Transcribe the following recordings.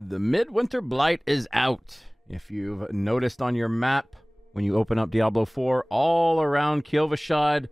The Midwinter Blight is out. If you've noticed on your map, when you open up Diablo 4, all around Kyovashad,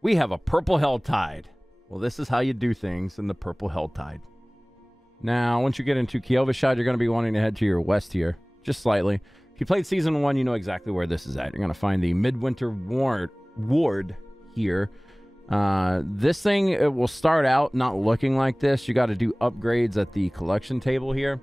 we have a purple hell tide. Well, this is how you do things in the purple hell tide. Now, once you get into Kyovashad, you're going to be wanting to head to your west here, just slightly. If you played Season 1, you know exactly where this is at. You're going to find the Midwinter Ward, ward here. Uh, this thing it will start out not looking like this. You got to do upgrades at the collection table here.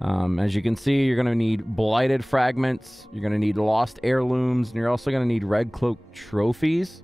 Um, as you can see, you're going to need blighted fragments. You're going to need lost heirlooms, and you're also going to need red cloak trophies.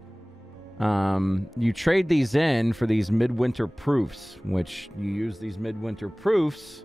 Um, you trade these in for these midwinter proofs, which you use these midwinter proofs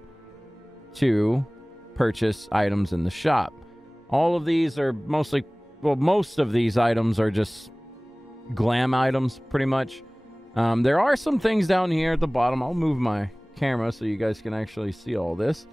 to purchase items in the shop. All of these are mostly, well, most of these items are just glam items, pretty much. Um, there are some things down here at the bottom. I'll move my camera so you guys can actually see all this.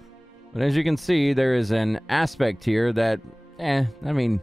But as you can see, there is an aspect here that, eh, I mean,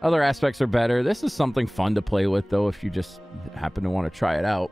other aspects are better. This is something fun to play with, though, if you just happen to want to try it out.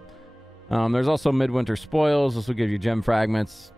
Um, there's also Midwinter Spoils. This will give you gem fragments,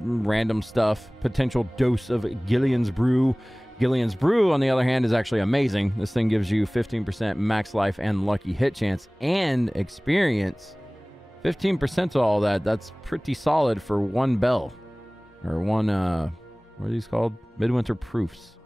random stuff, potential dose of Gillian's Brew. Gillian's Brew, on the other hand, is actually amazing. This thing gives you 15% max life and lucky hit chance and experience. 15% to all that. That's pretty solid for one bell. Or one, uh, what are these called? Midwinter Proofs.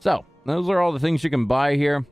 So, those are all the things you can buy here.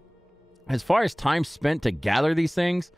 As far as time spent to gather these things,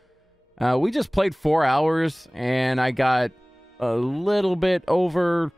uh, we just played four hours and I got a little bit over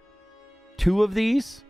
two of these.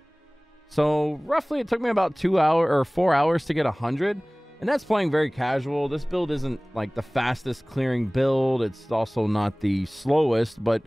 So roughly, it took me about two hour or four hours to get a hundred, and that's playing very casual. This build isn't like the fastest clearing build. It's also not the slowest, but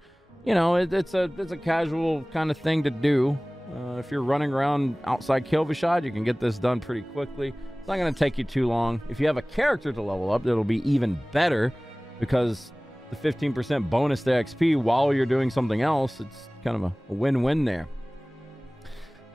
you know, it, it's a it's a casual kind of thing to do. Uh, if you're running around outside Kyovashad, you can get this done pretty quickly. It's not going to take you too long. If you have a character to level up, it'll be even better because the 15% bonus to XP while you're doing something else, it's kind of a, a win-win there.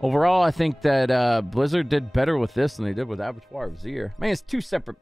Overall, I think that uh, Blizzard did better with this than they did with Abattoir of Zir. I mean, it's two separate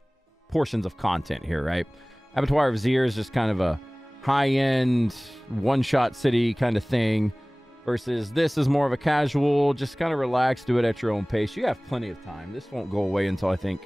portions of content here, right? Abattoir of Zir is just kind of a high-end, one-shot city kind of thing, versus this is more of a casual, just kind of relax, do it at your own pace. You have plenty of time. This won't go away until I think,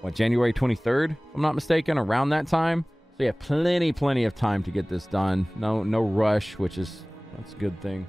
what, January 23rd, if I'm not mistaken, around that time. So you have plenty, plenty of time to get this done. No, no rush, which is that's a good thing.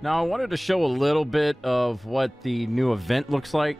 Now, I wanted to show a little bit of what the new event looks like.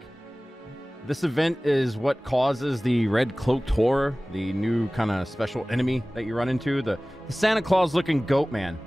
This event is what causes the Red Cloaked Horror, the new kind of special enemy that you run into, the, the Santa Claus looking goat man.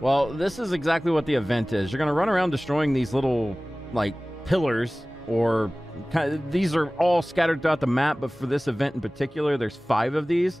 Well, this is exactly what the event is. You're going to run around destroying these little, like, pillars, or kind of, these are all scattered throughout the map, but for this event in particular, there's five of these.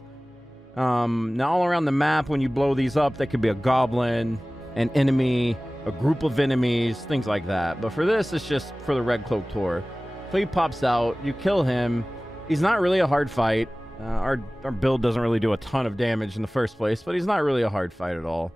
Um, now, all around the map, when you blow these up, that could be a goblin, an enemy, a group of enemies, things like that. But for this, it's just for the Red Cloaked Horror. So he pops out, you kill him. He's not really a hard fight. Uh, our, our build doesn't really do a ton of damage in the first place, but he's not really a hard fight at all.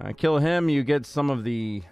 Uh, kill him, you get some of the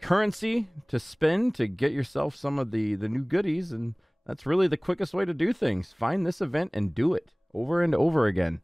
currency to spend to get yourself some of the, the new goodies, and that's really the quickest way to do things. Find this event and do it over and over again.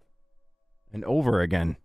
And over again.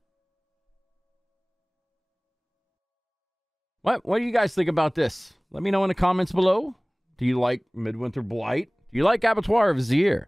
What what do you guys think about this? Let me know in the comments below. Do you like Midwinter Blight? Do you like Abattoir of Zir?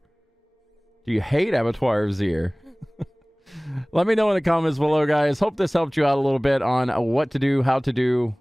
Do you hate Abattoir of Zir? Let me know in the comments below, guys. Hope this helped you out a little bit on what to do, how to do,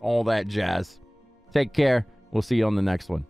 all that jazz. Take care. We'll see you on the next one.